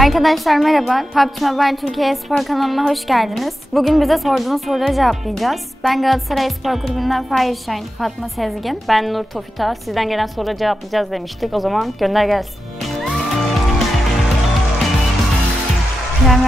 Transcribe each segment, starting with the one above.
Arkadaşlar merhaba. PUBG Mobile Türkiye Espor kanalına hoş geldiniz. Bugün bize sorduğunuz soruları cevaplayacağız. Ben Galatasaray Espor Kulübü'nden Fireshine Fatma Sezgin. Ben Nur Tofita. Sizden gelen soruları cevaplayacağız demiştik. O zaman gönder gelsin.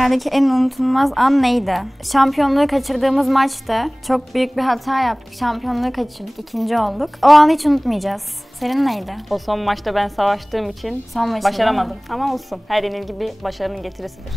Premier'deki en unutulmaz an neydi? Şampiyonluğu kaçırdığımız maçtı. Çok büyük bir hata yaptık. Şampiyonluğu kaçırdık. ikinci olduk. O anı hiç unutmayacağız. Senin neydi? O son maçta ben savaştığım için Son maçı başaramadım. Ama olsun. Her yenilgi bir başarının getirisidir.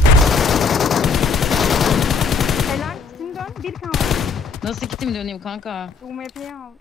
Helal kitim dön bir kaldı. Nasıl gittim döneyim kanka? UMP'yi al.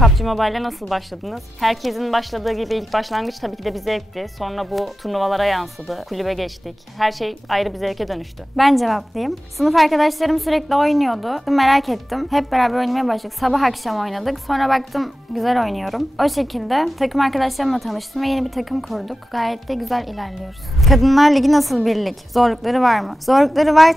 PUBG Mobile'le nasıl başladınız? Herkesin başladığı gibi ilk başlangıç tabii ki de bir zevkti. Sonra bu turnuvalara yansıdı. Kulübe geçtik. Her şey ayrı bir zevke dönüştü. Ben cevaplayayım. Sınıf arkadaşlarım sürekli oynuyordu. Merak ettim. Hep beraber oynamaya başladık. Sabah akşam oynadık. Sonra baktım güzel oynuyorum. O şekilde takım arkadaşlarımla tanıştım ve yeni bir takım kurduk. Gayet de güzel ilerliyoruz. Kadınlar Ligi nasıl bir lig? Zorlukları var mı? Zorlukları var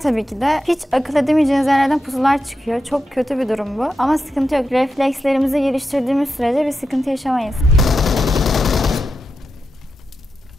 tabii ki de. Hiç akıl edemeyeceğiniz yerlerden pusular çıkıyor. Çok kötü bir durum bu. Ama sıkıntı yok. Reflekslerimizi geliştirdiğimiz sürece bir sıkıntı yaşamayız.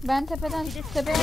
Ben tepeden tepeye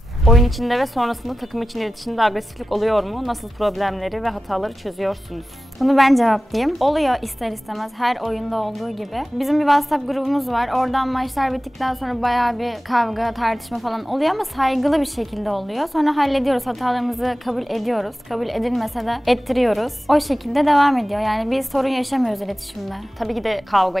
Oyun içinde ve sonrasında takım için iletişimde agresiflik oluyor mu? Nasıl problemleri ve hataları çözüyorsunuz? Bunu ben cevaplayayım. Oluyor ister istemez her oyunda olduğu gibi. Bizim bir WhatsApp grubumuz var. Oradan maçlar bittikten sonra bayağı bir kavga, tartışma falan oluyor ama saygılı bir şekilde oluyor. Sonra hallediyoruz. Hatalarımızı kabul ediyoruz. Kabul edilmese de ettiriyoruz. O şekilde devam ediyor. Yani bir sorun yaşamıyoruz iletişimde. Tabii ki de kavga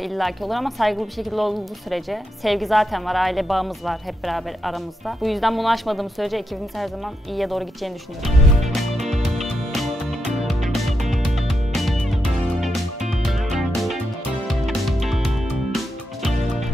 illaki olur ama saygılı bir şekilde olduğu sürece sevgi zaten var, aile bağımız var hep beraber aramızda. Bu yüzden bunu aşmadığımız sürece ekibimiz her zaman iyiye doğru gideceğini düşünüyorum.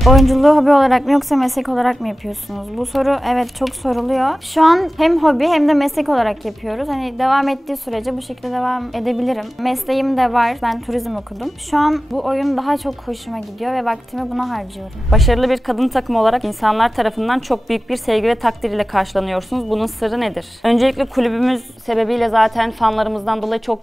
Oyunculuğu hobi olarak mı yoksa meslek olarak mı yapıyorsunuz? Bu soru evet çok soruluyor. Şu an hem hobi hem de meslek olarak yapıyoruz. Hani devam ettiği sürece bu şekilde devam edebilirim. Mesleğim de var. Ben turizm okudum. Şu an bu oyun daha çok hoşuma gidiyor ve vaktimi buna harcıyorum. Başarılı bir kadın takımı olarak insanlar tarafından çok büyük bir sevgi ve takdir ile karşılanıyorsunuz. Bunun sırrı nedir? Öncelikle kulübümüz sebebiyle zaten fanlarımızdan dolayı çok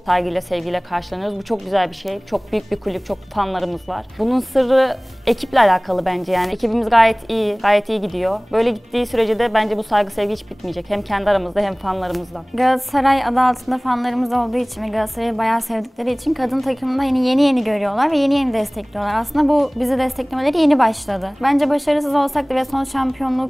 saygıyla, sevgiyle karşılanıyoruz. Bu çok güzel bir şey. Çok büyük bir kulüp, çok fanlarımız var. Bunun sırrı ekiple alakalı bence yani. Ekibimiz gayet iyi, gayet iyi gidiyor. Böyle gittiği sürece de bence bu saygı sevgi hiç bitmeyecek. Hem kendi aramızda hem fanlarımızdan. Galatasaray adı altında fanlarımız olduğu için ve Galatasaray'ı bayağı sevdikleri için kadın takımında yeni yeni yeni görüyorlar ve yeni yeni destekliyorlar. Aslında bu bizi desteklemeleri yeni başladı. Bence başarısız olsak da ve son şampiyonluğu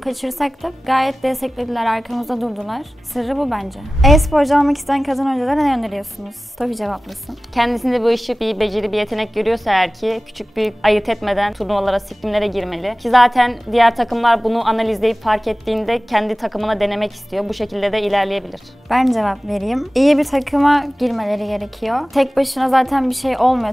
kaçırsak da gayet desteklediler, arkamızda durdular. Sırrı bu bence. E-sporcu olmak isteyen kadın hocalara ne öneriyorsunuz? Tofi cevaplasın. Kendisinde bu işi bir beceri, bir yetenek görüyorsa eğer ki küçük büyük ayırt etmeden turnuvalara, siklimlere girmeli. Ki zaten diğer takımlar bunu analizleyip fark ettiğinde kendi takımına denemek istiyor. Bu şekilde de ilerleyebilir. Ben cevap vereyim. İyi bir takıma girmeleri gerekiyor. Tek başına zaten bir şey olmuyor.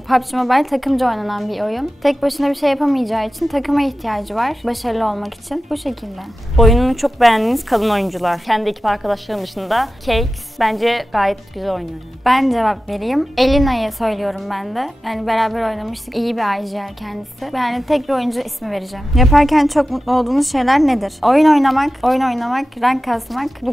PUBG Mobile takımca oynanan bir oyun. Tek başına bir şey yapamayacağı için takıma ihtiyacı var başarılı olmak için. Bu şekilde. Oyununu çok beğendiğiniz kadın oyuncular. Kendi ekip arkadaşlarım dışında Cakes bence gayet güzel oynuyor. Ben cevap vereyim. Elina'yı söylüyorum ben de. Yani beraber oynamıştık. İyi bir IGL kendisi. Yani tek bir oyuncu ismi vereceğim. Yaparken çok mutlu olduğunuz şeyler nedir? Oyun oynamak, oyun oynamak, rank kasmak bu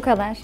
kadar.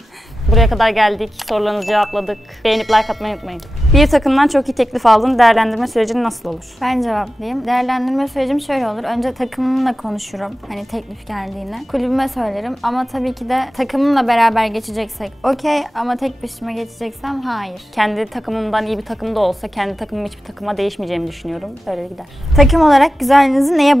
Buraya kadar geldik. Sorularınızı cevapladık. Beğenip like atmayı unutmayın. Bir takımdan çok iyi teklif aldın. Değerlendirme sürecin nasıl olur? Ben cevaplayayım. Değerlendirme sürecim şöyle olur. Önce takımımla konuşurum. Hani teklif geldiğinde. Kulübüme söylerim. Ama tabii ki de takımımla beraber geçeceksek okey. Ama tek başıma geçeceksem hayır. Kendi takımımdan iyi bir takım da olsa kendi takımım hiçbir takıma değişmeyeceğimi düşünüyorum. Böyle gider. Takım olarak güzelliğinizi neye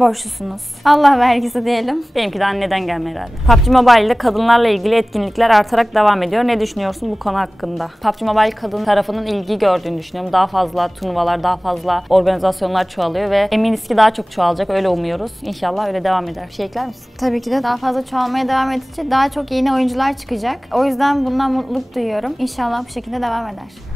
borçlusunuz? Allah vergisi diyelim. Benimki de anneden gelme herhalde. PUBG Mobile ile kadınlarla ilgili etkinlikler artarak devam ediyor. Ne düşünüyorsun bu konu hakkında? PUBG Mobile kadın tarafının ilgi gördüğünü düşünüyorum. Daha fazla turnuvalar, daha fazla organizasyonlar çoğalıyor ve eminiz ki daha çok çoğalacak. Öyle umuyoruz. İnşallah öyle devam eder. Bir şey ekler misin? Tabii ki de daha fazla çoğalmaya devam edince daha çok yeni oyuncular çıkacak. O yüzden bundan mutluluk duyuyorum. İnşallah bu şekilde devam eder.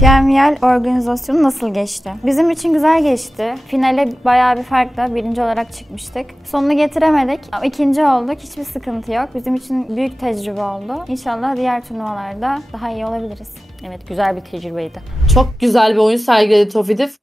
PMVL organizasyonu nasıl geçti? Bizim için güzel geçti. Finale bayağı bir farkla birinci olarak çıkmıştık. Sonunu getiremedik ikinci olduk. Hiçbir sıkıntı yok. Bizim için büyük tecrübe oldu. İnşallah diğer turnuvalarda daha iyi olabiliriz. Evet güzel bir tecrübeydi. Çok güzel bir oyun sergiledi Tofidif.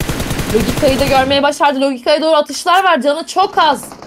Logika'yı da görmeye başardı. Logika'ya doğru atışlar var. Canı çok az.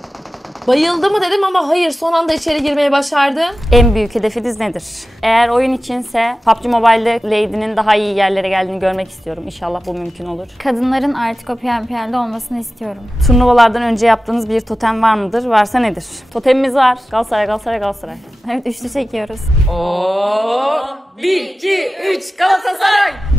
Bayıldı mı dedim ama hayır son anda içeri girmeyi başardı. En büyük hedefiniz nedir? Eğer oyun içinse PUBG Mobile'de Lady'nin daha iyi yerlere geldiğini görmek istiyorum. İnşallah bu mümkün olur. Kadınların artık o PNPL'de olmasını istiyorum. Turnuvalardan önce yaptığınız bir totem var mıdır? Varsa nedir? Totemimiz var. Galatasaray, Galatasaray, Galatasaray. Evet üçlü çekiyoruz.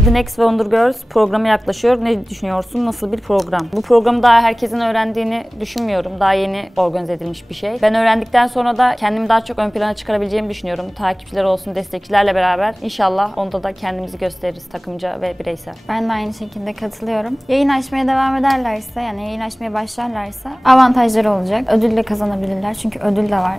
The Next Wonder Girls programı yaklaşıyor. Ne düşünüyorsun? Nasıl bir program? Bu programı daha herkesin öğrendiğini düşünmüyorum. Daha yeni organize edilmiş bir şey. Ben öğrendikten sonra da kendimi daha çok ön plana çıkarabileceğimi düşünüyorum. Takipçiler olsun, destekçilerle beraber. İnşallah onda da kendimizi gösteririz takımca ve bireysel. Ben de aynı şekilde katılıyorum. Yayın açmaya devam ederlerse yani yayın açmaya başlarlarsa avantajları olacak. Ödül de kazanabilirler çünkü ödül de var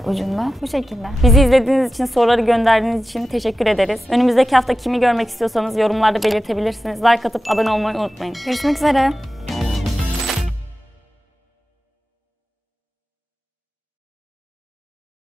ucunda. Bu şekilde. Bizi izlediğiniz için, soruları gönderdiğiniz için teşekkür ederiz. Önümüzdeki hafta kimi görmek istiyorsanız yorumlarda belirtebilirsiniz. Like atıp abone olmayı unutmayın. Görüşmek üzere.